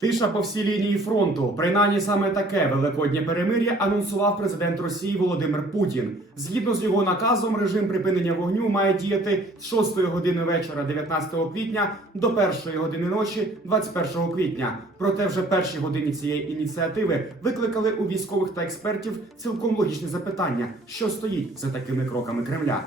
Тиша по всій лінії фронту. Принаймні саме таке великоднє перемир'я анонсував президент Росії Володимир Путін. Згідно з його наказом, режим припинення вогню має діяти з 6 години вечора 19 квітня до 1 години ночі 21 квітня. Проте вже перші годині цієї ініціативи викликали у військових та експертів цілком логічне запитання, що стоїть за такими кроками Кремля.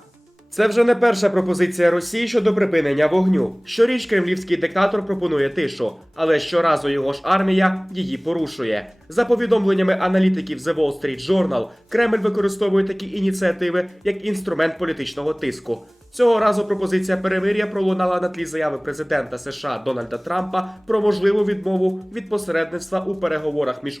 Це вже не перша пропозиція Росії щодо припинення вогню. Щоріч кремлівський диктатор пропонує тишу, але щоразу його ж армія її порушує. За повідомленнями аналітиків The Wall Street Journal, Кремль використовує такі ініціативи як інструмент політичного тиску. Цього разу пропозиція перемир'я пролунала на тлі заяви президента США Дональда Трампа про можливу відмову від посередництва у переговорах між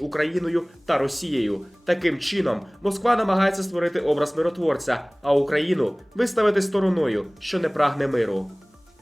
Україною та Росією. Таким чином, Москва намагається створити образ миротворця, а Україну виставити стороною, що не прагне миру.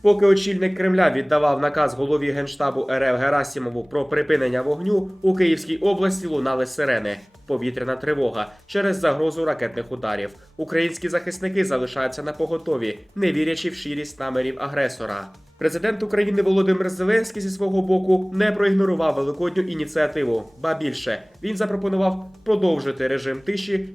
Поки очільник Кремля віддавав наказ голові генштабу РФ Герасімову про припинення вогню, у Київській області лунали сирени. Повітряна тривога через загрозу ракетних ударів. Українські захисники залишаються на поготові, не вірячи в щирість намірів агресора. Президент України Володимир Зеленський зі свого боку не проігнорував великодню ініціативу. Ба більше він запропонував продовжити режим тиші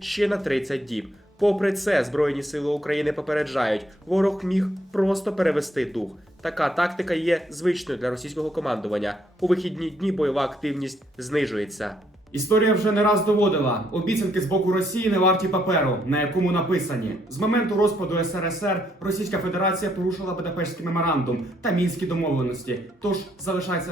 ще на 30 діб. Попри це, Збройні сили України попереджають, ворог міг просто перевести дух. Така тактика є звичною для російського командування. У вихідні дні бойова активність знижується. Історія вже не раз доводила. Обіцянки з боку Росії не варті паперу, на якому написані. З моменту розпаду СРСР Російська Федерація порушила Будапештський меморандум та мінські домовленості. Тож залишається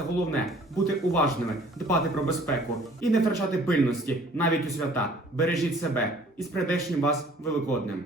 головне бути уважними, дбати про безпеку і не втрачати пильності навіть у свята. Бережіть себе і з прийдешнім вас великодним.